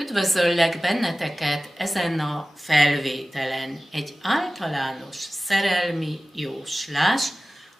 Üdvözöllek benneteket ezen a felvételen. Egy általános szerelmi jóslás,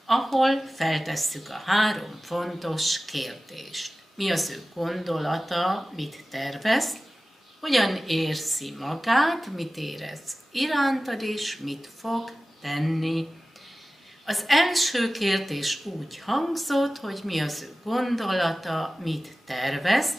ahol feltesszük a három fontos kérdést. Mi az ő gondolata, mit tervez, hogyan érzi magát, mit érez irántad és mit fog tenni. Az első kérdés úgy hangzott, hogy mi az ő gondolata, mit tervez,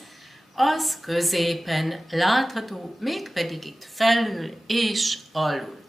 az középen látható, mégpedig itt felül és alul.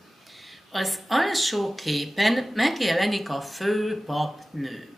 Az alsó képen megjelenik a fő papnő.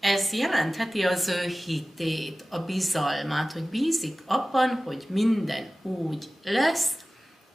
Ez jelentheti az ő hitét, a bizalmát, hogy bízik abban, hogy minden úgy lesz,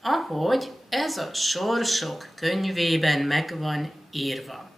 ahogy ez a sorsok könyvében meg van írva.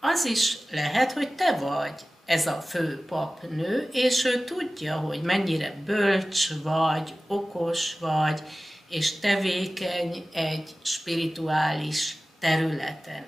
Az is lehet, hogy te vagy ez a fő papnő, és ő tudja, hogy mennyire bölcs vagy, okos vagy, és tevékeny egy spirituális területen.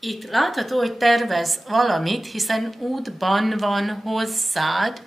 Itt látható, hogy tervez valamit, hiszen útban van hozzád,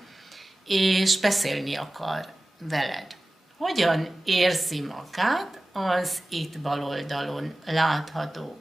és beszélni akar veled. Hogyan érzi magát, az itt bal oldalon látható.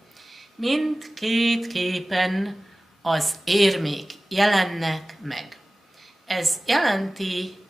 Mind két képen az érmék jelennek meg. Ez jelenti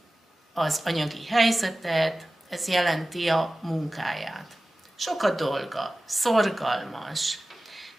az anyagi helyzetet, ez jelenti a munkáját. Sok a dolga, szorgalmas,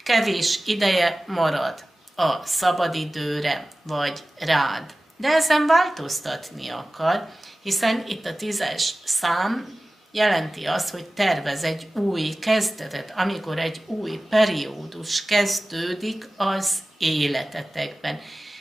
kevés ideje marad a szabadidőre vagy rád. De ezen változtatni akar, hiszen itt a tízes szám jelenti azt, hogy tervez egy új kezdetet, amikor egy új periódus kezdődik az életetekben.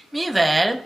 Mivel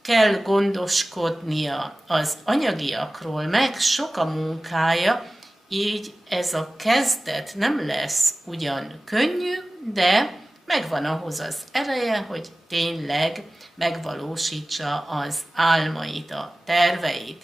kell gondoskodnia az anyagiakról, meg sok a munkája, így ez a kezdet nem lesz ugyan könnyű, de megvan ahhoz az ereje, hogy tényleg megvalósítsa az álmait, a terveit.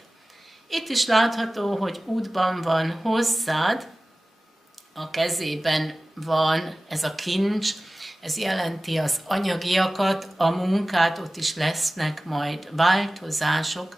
Itt is látható, hogy útban van hozzád, a kezében van ez a kincs, ez jelenti az anyagiakat, a munkát, ott is lesznek majd változások,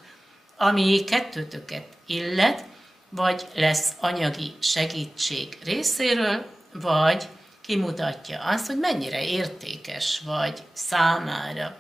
ami kettőtöket illet, vagy lesz anyagi segítség részéről, vagy kimutatja azt, hogy mennyire értékes vagy számára.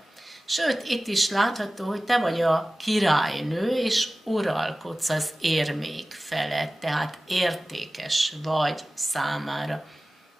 Sőt, itt is látható, hogy te vagy a királynő, és uralkodsz az érmék felett, tehát értékes vagy számára.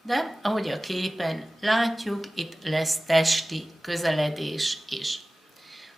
De ahogy a képen látjuk, itt lesz testi közeledés is.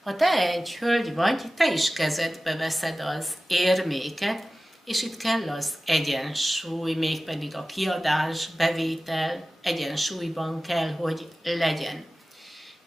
Ha te egy hölgy vagy, te is kezedbe veszed az érméket, és itt kell az egyensúly, mégpedig a kiadás, bevétel egyensúlyban kell, hogy legyen.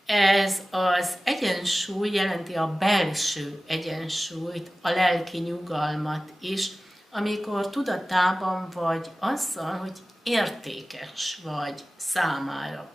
Ez az egyensúly jelenti a belső egyensúlyt, a lelki nyugalmat is, amikor tudatában vagy azzal, hogy értékes vagy számára.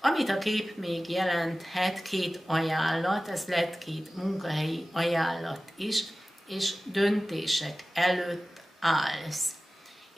Amit a kép még jelenthet, két ajánlat, ez lett két munkahelyi ajánlat is, és döntések előtt állsz.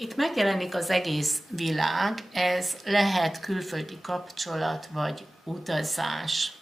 Itt megjelenik az egész világ, ez lehet külföldi kapcsolat vagy utazás.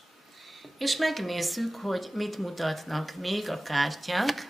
És megnézzük, hogy mit mutatnak még a kártyák.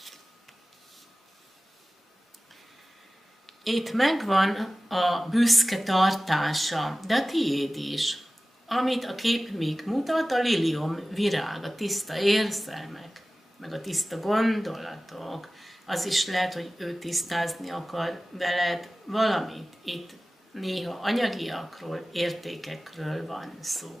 Itt megvan a büszke tartása, de a tiéd is. Amit a kép még mutat, a lilium virág, a tiszta érzelmek, meg a tiszta gondolatok. Az is lehet, hogy ő tisztázni akar veled valamit. Itt néha anyagiakról, értékekről van szó.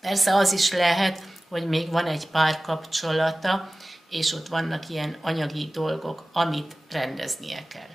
Persze az is lehet, hogy még van egy pár kapcsolata, és ott vannak ilyen anyagi dolgok, amit rendeznie kell.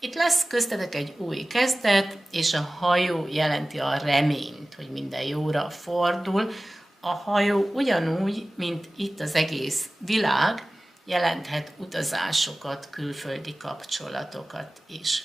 Itt lesz köztetek egy új kezdet, és a hajó jelenti a reményt, hogy minden jóra fordul. A hajó ugyanúgy, mint itt az egész világ, jelenthet utazásokat, külföldi kapcsolatokat is.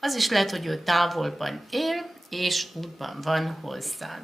Az is lehet, hogy ő távolban él, és útban van hozzád.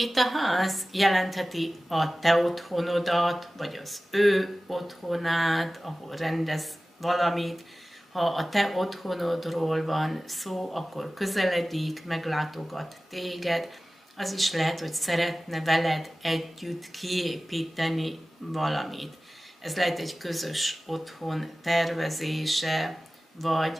Itt a ház jelentheti a te otthonodat, vagy az ő otthonát, ahol rendez valamit. Ha a te otthonodról van szó, akkor közeledik, meglátogat téged. Az is lehet, hogy szeretne veled együtt kiépíteni valamit. Ez lehet egy közös otthon tervezése, vagy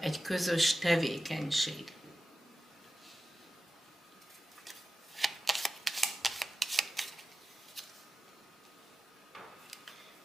egy közös tevékenység.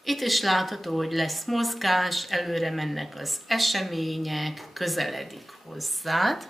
Itt is látható, hogy lesz mozgás, előre mennek az események, közeledik hozzád.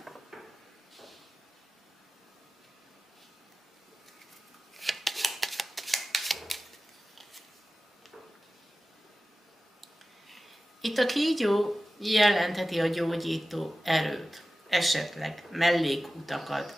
Itt a kígyó jelentheti a gyógyító erőt, esetleg mellékutakat,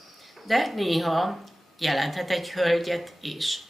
de néha jelenthet egy hölgyet is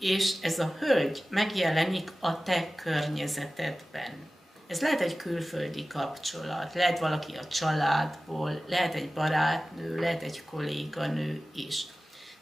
és ez a hölgy megjelenik a te környezetedben. Ez lehet egy külföldi kapcsolat, lehet valaki a családból, lehet egy barátnő, lehet egy kolléganő is.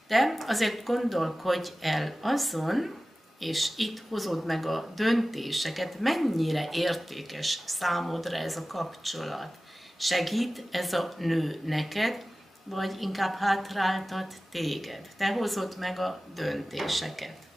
De azért gondolkodj el azon, és itt hozod meg a döntéseket, mennyire értékes számodra ez a kapcsolat. Segít ez a nő neked, vagy inkább hátráltat téged. Te hozod meg a döntéseket.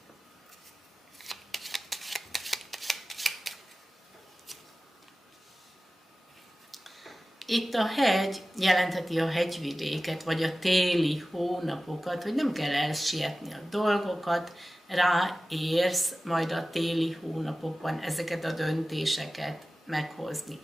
Itt a hegy jelentheti a hegyvidéket, vagy a téli hónapokat, hogy nem kell elsietni a dolgokat, ráérsz majd a téli hónapokban ezeket a döntéseket meghozni.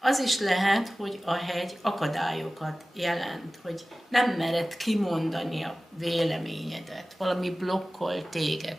Az is lehet, hogy a hegy akadályokat jelent, hogy nem mered kimondani a véleményedet, valami blokkol téged,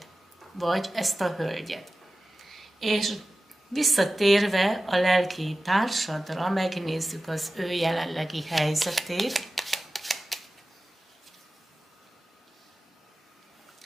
vagy ezt a hölgyet. És Visszatérve a lelki társadra, megnézzük az ő jelenlegi helyzetét.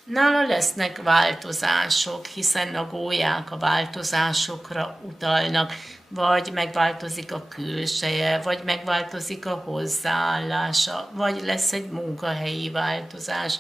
Nála lesznek változások, hiszen a gólyák a változásokra utalnak, vagy megváltozik a külseje, vagy megváltozik a hozzáállása, vagy lesz egy munkahelyi változás,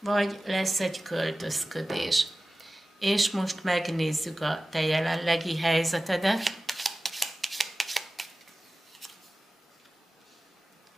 vagy lesz egy költözködés és most megnézzük a te jelenlegi helyzetedet.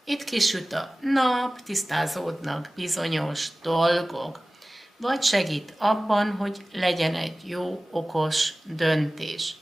Itt kisüt a nap, tisztázódnak bizonyos dolgok, vagy segít abban, hogy legyen egy jó, okos döntés.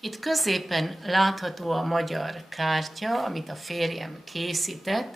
Itt középen látható a magyar kártya, amit a férjem készített.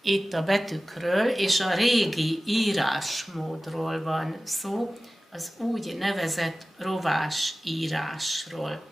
Itt a betűkről és a régi írásmódról van szó, az úgy nevezett rovás írásról.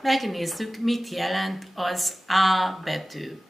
Megnézzük, mit jelent az A betű.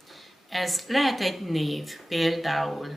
Ez lehet egy név, például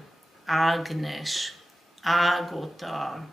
Ágnes, Ágota,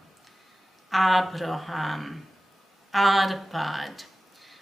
Ábrahám, Árpád.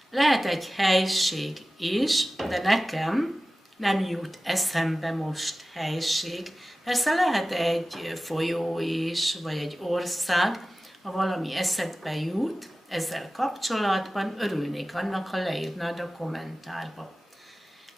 Lehet egy helység is, de nekem nem jut eszembe most helység. Persze lehet egy folyó is, vagy egy ország, ha valami eszedbe jut ezzel kapcsolatban, örülnék annak, ha leírnád a kommentárba.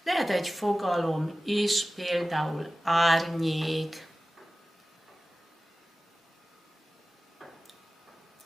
Lehet egy fogalom is, például árnyék,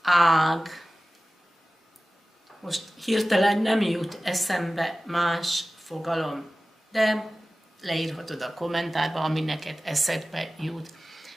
ág. Most hirtelen nem jut eszembe más fogalom, de leírhatod a kommentárba, ami neked eszedbe jut.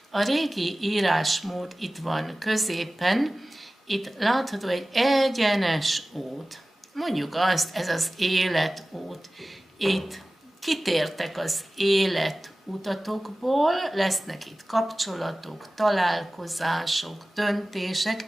A régi írásmód itt van középen, itt látható egy egyenes út. Mondjuk azt, ez az életút. Itt kitértek az életutatokból, lesznek itt kapcsolatok, találkozások, döntések,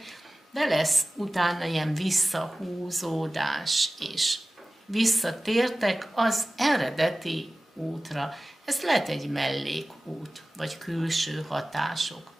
de lesz utána ilyen visszahúzódás is. Visszatértek az eredeti útra. Ez lehet egy mellékút, vagy külső hatások.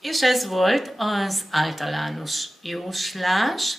És ez volt az általános jóslás.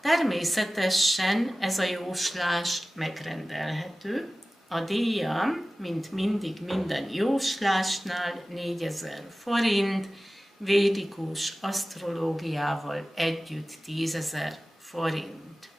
Természetesen ez a jóslás megrendelhető. A díja, mint mindig minden jóslásnál 4000 forint, védikus asztrológiával együtt 10.000 forint.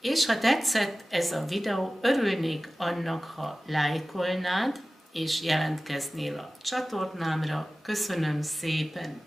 És ha tetszett ez a videó, örülnék annak, ha lájkolnád, és jelentkeznél a csatornámra. Köszönöm szépen!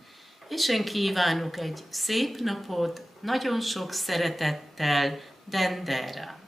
És én kívánok egy szép napot, nagyon sok szeretettel, Dendera.